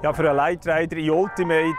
Ja, für einen Lightrider in Ultimate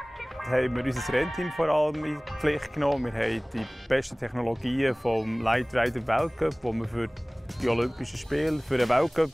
haben wir unser Rennteam vor allem in die Pflicht genommen. Wir haben die besten Technologien vom Lightrider Weltcup, die wir für die Olympischen Spiele, für den Weltcup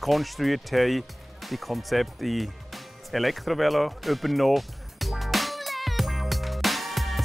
konstruiert haben, die Konzepte in das Elektrovelo übernommen.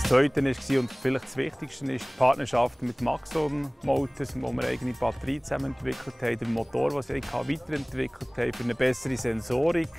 Zweite war und vielleicht das Wichtigste ist die Partnerschaft mit Maxon Motors, wo wir eigene Batterie zusammen entwickelt haben, den Motor, den sie weiterentwickelt haben, für eine bessere Sensorik.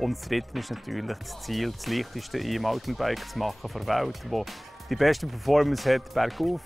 Und das Dritte ist natürlich das Ziel, das leichteste E-Mountainbike zu machen der Welt, das die beste Performance hat bergauf,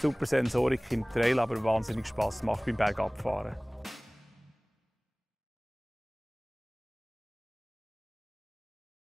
super Sensorik im Trail, aber wahnsinnig Spaß macht beim Bergabfahren.